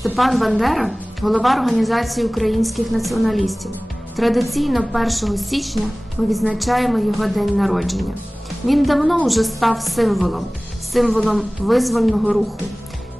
Степан Бандера голова Організації українських націоналістів. Традиційно 1 січня ми відзначаємо його день народження. Він давно вже став символом, символом визвольного руху.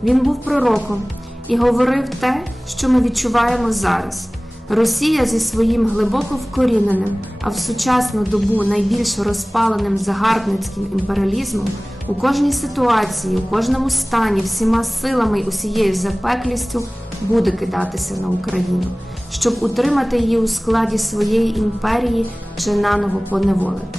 Він був пророком і говорив те, що ми відчуваємо зараз. Росія зі своїм глибоко вкоріненим, а в сучасну добу найбільш розпаленим загарбницьким імперіалізмом у кожній ситуації, у кожному стані, всіма силами й усією запеклістю буде кидатися на Україну, щоб утримати її у складі своєї імперії чи наново поневолити.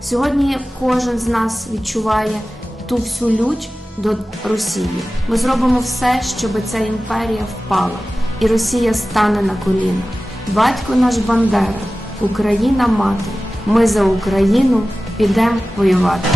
Сьогодні кожен з нас відчуває ту всю лють до Росії. Ми зробимо все, щоб ця імперія впала, і Росія стане на коліна. Батько наш Бандера, Україна мати. Ми за Україну підемо воювати.